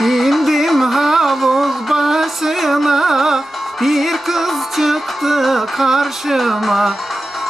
İndim havuz başına Bir kız çıktı karşıma.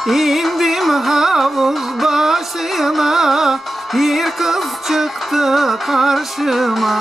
İndim havuz başına Bir kız çıktı karşıma.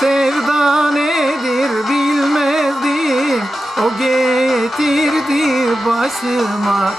Sevda nedir bilmezdim O getirdi başıma.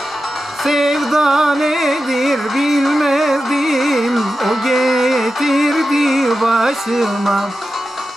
Sevda nedir bilmezdim O getirdi başıma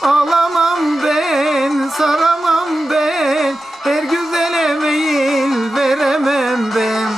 Alamam ben, saramam ben Her güzele meyil veremem ben.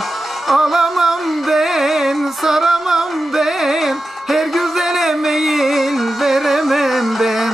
Alamam ben, saramam ben Her güzele meyil veremem ben.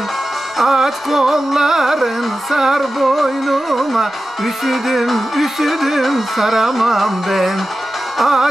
Aç kolların sar boynuma Üşüdüm, üşüdüm saramam ben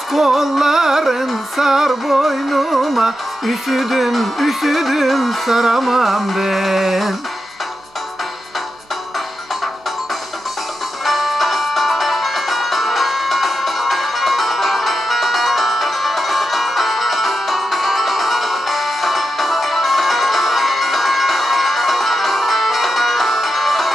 Aç kolların sar boynuma. Üşüdüm, üşüdüm saramam ben.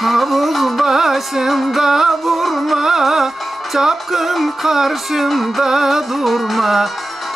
Havuz başında vurma Çapkın karşımda durma.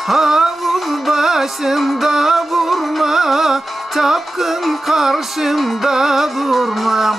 Havuz başında vurma. Çapkın karşımda durma.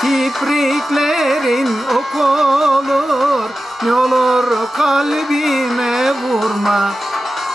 Kipriklerin ok olur. Ne olur kalbime vurma.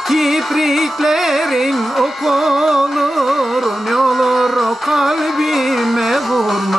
Kipriklerin ok olur. Ne olur kalbime vurma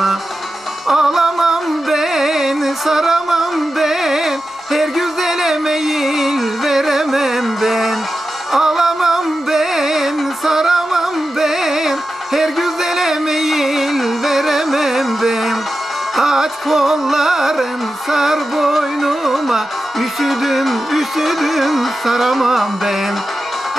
Aç kolların sar boynuma. Üşüdüm, üşüdüm saramam ben.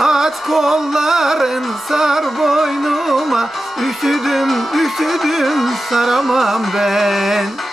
Aç kolların sar boynuma. Üşüdüm, üşüdüm saramam ben